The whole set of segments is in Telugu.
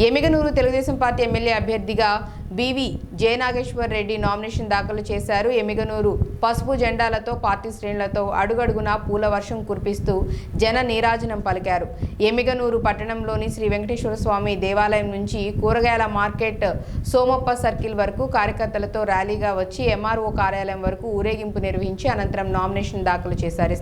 ఎమిగనూరు తెలుగుదేశం పార్టీ ఎమ్మెల్యే అభ్యర్థిగా B V Jayanageshwar Reddy nomination దాఖలు చేశారు. ఎమిగనూరు పసుపు జెండాలతో పార్టీ శ్రేణులతో అడుగడుగునా పూల వర్షం కురిపిస్తూ జన నీరాజనం పలికారు. ఎమిగనూరు పట్టణంలోని శ్రీ వెంకటేశ్వర స్వామి దేవాలయం నుంచి కూరగాయల మార్కెట్ సోమప్ప సర్కిల్ వరకు కార్యకర్తలతో ర్యాలీగా వచ్చి ఎంఆర్ఓ కార్యాలయం వరకు ఊరేగింపు నిర్వహించి అనంతరం నామినేషన్ దాఖలు చేశారు. ఈ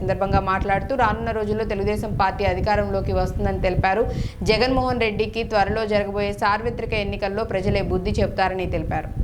సందర్భంగా మాట్లాడుతూ రానున్న రోజుల్లో తెలుగుదేశం పార్టీ అధికారంలోకి వస్తుందని తెలిపారు. జగన్మోహన్ రెడ్డికి త్వరలో జరగబోయే సార్వత్రిక ఎన్నికల్లో ప్రజలే బుద్ధి చెబుతారని తెలిపారు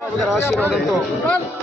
గారి ఆశీర్వాదంతో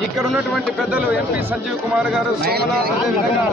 ఇక్కడ ఉన్నటువంటి పెద్దలు ఎంపీ సంజీవ్ కుమార్ గారు సోమనాథ్ అదేవిధంగా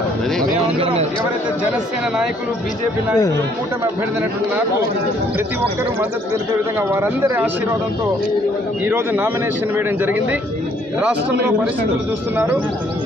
మేమందరం ఎవరైతే జనసేన నాయకులు బీజేపీ నాయకులు కూటమి అభ్యర్థి అయినటువంటి నాకు ప్రతి ఒక్కరూ మద్దతు తెలిపే విధంగా వారందరి ఆశీర్వాదంతో ఈ రోజు నామినేషన్ వేయడం జరిగింది. రాష్ట్రంలో పరిస్థితులు చూస్తున్నారు.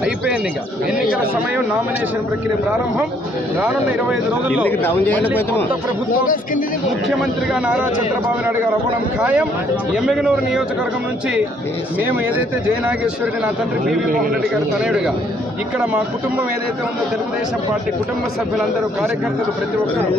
అయిపోయింది ఇక. ఎన్నికల సమయం నామినేషన్ ప్రక్రియ ప్రారంభం. రానున్న ఇరవై ఐదు రోజుల్లో కొత్త ప్రభుత్వం ముఖ్యమంత్రిగా నారా చంద్రబాబు నాయుడు గారు అవ్వడం ఖాయం. ఎమ్మెగనూరు నియోజకవర్గం నుంచి మేము ఏదైతే జయనాగేశ్వరుడి నా తండ్రి బీవీ మోహన్ రెడ్డి గారి తనయుడుగా ఇక్కడ మా కుటుంబం ఏదైతే ఉందో తెలుగుదేశం పార్టీ కుటుంబ సభ్యులందరూ కార్యకర్తలు ప్రతి ఒక్కరు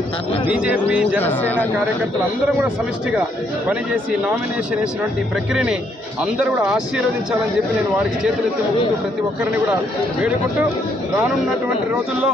బీజేపీ జనసేన కార్యకర్తలు అందరూ కూడా సమిష్టిగా పనిచేసి నామినేషన్ వేసినటువంటి ప్రక్రియని అందరూ కూడా ఆశీర్వదించాలని చెప్పి నేను వారికి చేతులెత్తి మొక్కుతూ ప్రతి ఒక్కరిని కూడా వేడుకుంటూ రానున్నటువంటి రోజుల్లో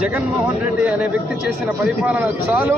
జగన్మోహన్ రెడ్డి అనే వ్యక్తి చేసిన పరిపాలన చాలు.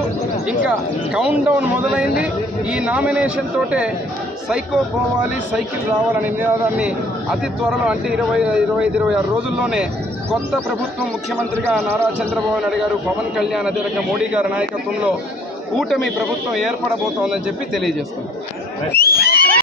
ఇంకా కౌంట్ డౌన్ మొదలైంది. ఈ నామినేషన్ తోటే సైకో పోవాలి సైకిల్ రావాలనే నినాదాన్ని అతి త్వరలో అంటే ఇరవై ఇరవై ఐదు ఇరవై ఆరు రోజుల్లోనే కొత్త ప్రభుత్వం ముఖ్యమంత్రిగా నారా చంద్రబాబు నాయుడు గారు పవన్ కళ్యాణ్ అదే రకంగా మోడీ గారి నాయకత్వంలో కూటమి ప్రభుత్వం ఏర్పడబోతోందని చెప్పి తెలియజేస్తున్నారు